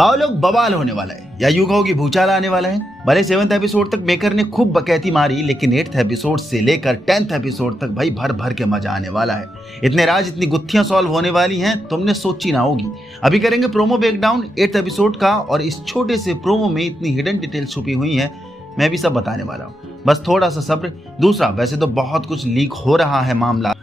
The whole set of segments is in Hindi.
बाव लोग बवाल होने वाला है। या यूँ कहो कि भूचाल आने वाला है। भले सेवंथ एपिसोड तक मेकर ने खूब बकैती मारी, लेकिन एट्थ एपिसोड से लेकर टेंथ एपिसोड तक भाई भर भर के मज़ा आने वाला है। इतने राज, इतनी गुत्थियाँ सॉल्व होने वाली हैं, तुमने सोची ना होगी। अभी करेंगे प्रोमो ब्रेकडाउन एट्थ एपिसोड का, और इस छोटे से प्रोमो में इतनी हिडन डिटेल छुपी हुई है मैं भी सब बताने वाला हूँ। बस थोड़ा सा सब्र। दूसरा, वैसे तो बहुत कुछ लीक हो रहा है मामला।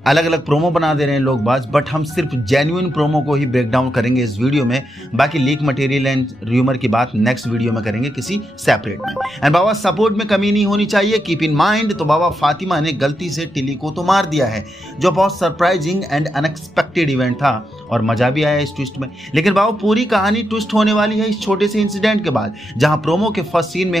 अलग अलग प्रोमो बना दे रहे हैं लोग बाज बट हम सिर्फ़ जेन्युइन प्रोमो को ही ब्रेक डाउन करेंगे इस वीडियो में। बाकी लीक मटेरियल एंड र्यूमर की बात नेक्स्ट वीडियो में करेंगे किसी सेपरेट में। एंड बाबा सपोर्ट में कमी नहीं होनी चाहिए। कीप इन माइंड तो बाबा फातिमा ने गलती से टिली को तो मार दिया है, जो बहुत सरप्राइजिंग एंड अनएक्सपेक्टेड इवेंट था। और मज़ा भी आया इस ट्विस्ट में। लेकिन बाबू, पूरी कहानी ट्विस्ट होने वाली है इस छोटे से इंसिडेंट के बाद, जहाँ प्रोमो के फ़र्स्ट सीन में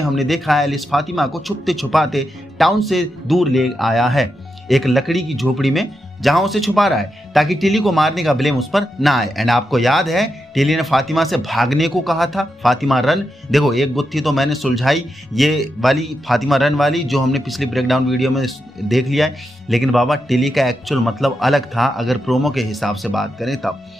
हमने देखा है एलिस फातिमा को छुपते छुपाते टाउन से दूर ले आया है। एक लकड़ी की झोपड़ी में जहाँ उसे छुपा रहा है, ताकि टिली को मारने का ब्लेम उस पर ना आए। एंड आपको याद है, टिली ने फातिमा से भागने को कहा था, फातिमा रन। देखो, एक गुत्थी तो मैंने सुलझाई, ये वाली फातिमा रन वाली जो हमने पिछली ब्रेकडाउन वीडियो में देख लिया है। लेकिन बाबा, टिली का एक्चुअल मतलब अलग था, अगर प्रोमो के हिसाब से बात करें तब।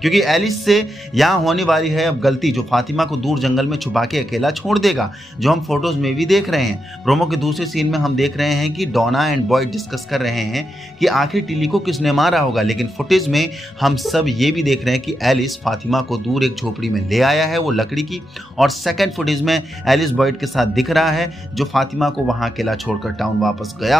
क्योंकि एलिस से यहाँ होने वाली है अब गलती, जो फातिमा को दूर जंगल में छुपा के अकेला छोड़ देगा, जो हम फ़ोटोज़ में भी देख रहे हैं। प्रोमो के दूसरे सीन में हम देख रहे हैं कि डोना एंड बॉय डिस्कस कर रहे हैं कि आखिर टिली को किसने मारा होगा, लेकिन फुटेज में हम सब ये भी देख रहे हैं कि एलिस फातिमा को दूर एक झोपड़ी में ले आया है, वो लकड़ी की, और सेकेंड फुटेज में एलिस बॉयड के साथ दिख रहा है, जो फातिमा को वहाँ अकेला छोड़कर टाउन वापस गया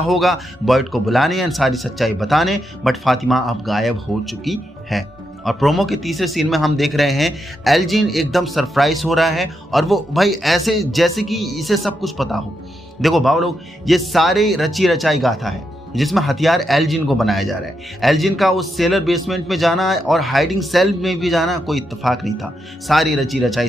होगा बॉयड को बुलाने एंड सारी सच्चाई बताने बट फातिमा अब गायब हो चुकी है। और प्रोमो के तीसरे सीन में हम देख रहे हैं एलजिन एकदम सरप्राइज़ हो रहा है, और वो भाई ऐसे, जैसे कि इसे सब कुछ पता हो। देखो भाव लोग, ये सारे रची रचाई गाथा है। जिसमें हथियार एलजिन को बनाया जा रहा है। एलजिन का उस सेलर बेसमेंट में जाना और हाइडिंग सेल में भी जाना कोई इत्तेफाक नहीं था। सारी रची रचाई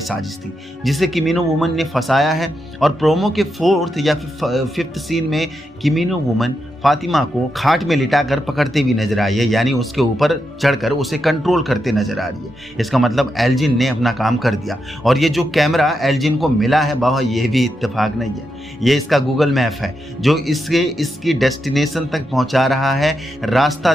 साजिश थी, जिसे किमिनो वुमन ने फंसाया है और प्रोमो के फोर्थ या फिफ्थ सीन में किमिनो वुमन फातिमा को खाट में लिटाकर पकड़ते हुए नज़र आई है, यानी उसके ऊपर चढ़कर उसे कंट्रोल करते नज़र आ रही है। इसका मतलब एलजिन ने अपना काम कर दिया। और ये जो कैमरा एलजिन को मिला है, बाबा, ये भी इत्तेफाक नहीं है। ये इसका गूगल मैप है, जो इसके, इसकी डेस्टिनेशन तक पहुँचा रहा है। रास्ता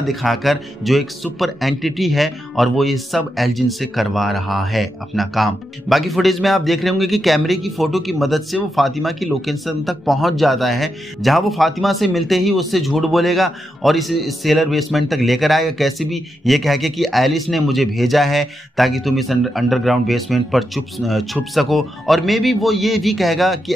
दिखाकर जो एक सुपर एंटिटी है, और वो ये सब एलजिन से करवा रहा है अपना काम। बाकी फुटेज में आप देख रहे होंगे कि कैमरे की फ़ोटो की मदद से वो फातिमा की लोकेशन तक पहुँच जाता है। जहाँ वो फातिमा से मिलते ही उससे झूठ बोलेगा और इसे सेलर बेसमेंट तक लेकर आएगा। कैसे भी ये कह के कि एलिस ने मुझे भेजा है ताकि तुम इस अंडरग्राउंड बेसमेंट पर छुप छुप सको। और मे भी वो ये भी कहेगा कि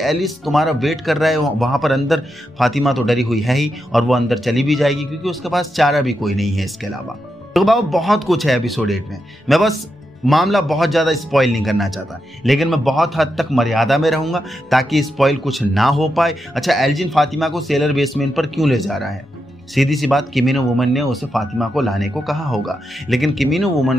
एलिस तुम्हारा वेट कर रहा है, वहाँ पर अंदर फातिमा तो डरी हुई है ही और वो अंदर चली भी जाएगी क्योंकि उसके पास चारा भी कोई नहीं है इसके अलावा। तो बहुत कुछ है एपिसोड एट में। मैं बस मामला बहुत ज़्यादा स्पॉइल नहीं करना चाहता। लेकिन मैं बहुत हद तक मर्यादा में रहूँगा ताकि स्पॉइल कुछ ना हो पाए। अच्छा एल्जिन फातिमा को सेलर बेसमेंट पर क्यों ले जा रहा है? सीधी सी बात किमिनो वुमन ने उसे फातिमा को लाने को कहा होगा। लेकिन किमिनो वुमन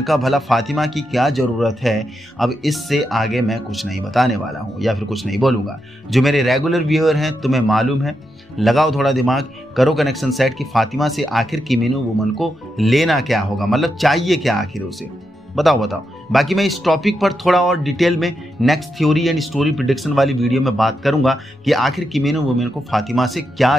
का भला फातिमा की क्या ज़रूरत है? अब इससे आगे मैं कुछ नहीं बताने वाला हूँ, या फिर कुछ नहीं बोलूँगा। जो मेरे रेगुलर व्यूअर हैं, तुम्हें मालूम है, लगाओ थोड़ा दिमाग, करो कनेक्शन सेट कि फातिमा से आखिर किमिनो वुमन को लेना क्या होगा? मतलब चाहिए क्या आखिर उसे? बताओ बताओ। बाकी मैं इस टॉपिक पर थोड़ा और डिटेल में next theory and story prediction वाली वीडियो में बात करूँगा कि आखिर किमेनो वुमेन को फातिमा से क्या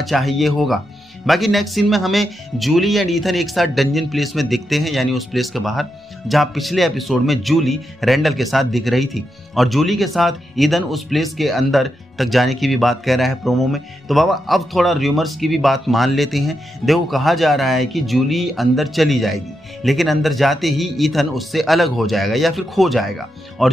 चाहिए होगा। बाकी नेक्स्ट सीन में हमें जूली एंड ईथन एक साथ डंजन प्लेस में दिखते हैं, यानी उस प्लेस के बाहर, जहाँ पिछले एपिसोड में जूली रेंडल के साथ दिख रही थी। और जूली के साथ ईदन उस प्लेस के अंदर तक जाने की भी बात कह रहा है प्रोमो में। तो बाबा, अब थोड़ा र्यूमर्स की भी बात मान लेते हैं। देखो, कहा जा रहा है कि जूली अंदर चली जाएगी, लेकिन अंदर जाते ही ईथन उससे अलग हो जाएगा या फिर खो जाएगा। और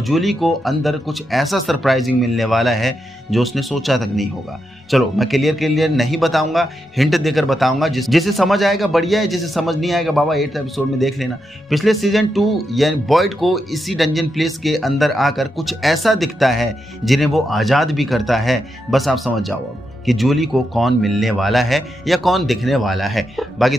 जूली को अंदर कुछ ऐसा सरप्राइजिंग मिलने वाला है जो उसने सोचा तक नहीं होगा। चलो, मैं क्लियर क्लियर नहीं बताऊँगा हिंट देकर बताऊँगा जिस जिसे समझ आएगा बढ़िया है, जिसे समझ नहीं आएगा बाबा एट्थ एपिसोड में देख लेना। पिछले सीज़न टू यानी बॉयड को इसी डंजन प्लेस के अंदर आकर कुछ ऐसा दिखता है जिन्हें वो आज़ाद भी करता है। बस आप समझ जाओ अब कि जूली को कौन मिलने वाला है या कौन दिखने वाला है। बाकी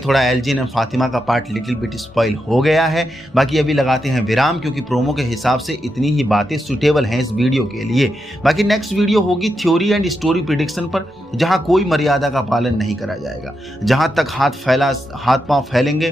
थोड़ा एलजिन एंड फातिमा का पार्ट लिटिल बिट स्पॉइल हो गया है। बाकी अभी लगाते हैं विराम क्योंकि प्रोमो के हिसाब से इतनी ही बातें सुटेबल हैं इस वीडियो के लिए। बाकी नेक्स्ट वीडियो होगी थ्योरी एंड स्टोरी प्रिडिक्शन पर, जहाँ कोई मर्यादा का पालन नहीं करा जाएगा। जहाँ तक हाथ फैला, हाथ पाँव फैलेंगे,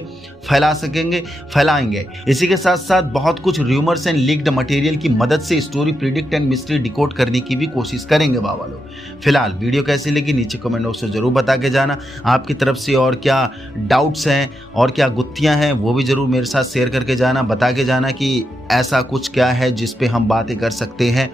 फैला सकेंगे, फैलाएँगे। इसी के साथ साथ बहुत कुछ र्यूमर्स एंड लीक्ड मटेरियल की मदद से story predict and mystery decode करने की भी कोशिश करेंगे। देंगे बाबा लोग फ़िलहाल वीडियो कैसी लगी, नीचे कमेंट बॉक्स में ज़रूर बता के जाना। आपकी तरफ़ से और क्या डाउट्स हैं, और क्या गुत्थियाँ हैं, वो भी ज़रूर मेरे साथ शेयर करके जाना, बता के जाना कि ऐसा कुछ क्या है जिस पे हम बातें कर सकते हैं।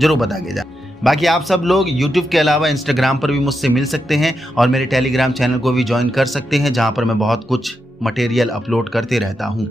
ज़रूर बता के जाना। बाकी आप सब लोग YouTube के अलावा Instagram पर भी मुझसे मिल सकते हैं, और मेरे टेलीग्राम चैनल को भी ज्वाइन कर सकते हैं, जहाँ पर मैं बहुत कुछ मटेरियल अपलोड करते रहता हूँ।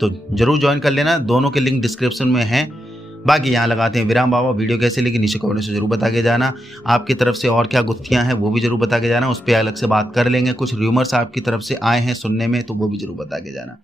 तो ज़रूर ज्वाइन कर लेना, दोनों के लिंक डिस्क्रिप्शन में हैं। बाकी यहाँ लगाते हैं विराम बाबा, वीडियो कैसे लेकिन नीचे कमेंट से ज़रूर बता के जाना। आपकी तरफ़ से और क्या गुत्थियाँ हैं वो भी ज़रूर बता के जाना, उस पर अलग से बात कर लेंगे। कुछ र्यूमर्स आपकी तरफ़ से आए हैं सुनने में तो वो भी ज़रूर बता के जाना।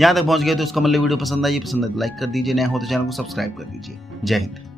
यहाँ तक पहुँच गए तो उसका मतलब वीडियो पसंद आई, पसंद है लाइक कर दीजिए नया हो तो चैनल को सब्सक्राइब कर दीजिए। जय हिंद।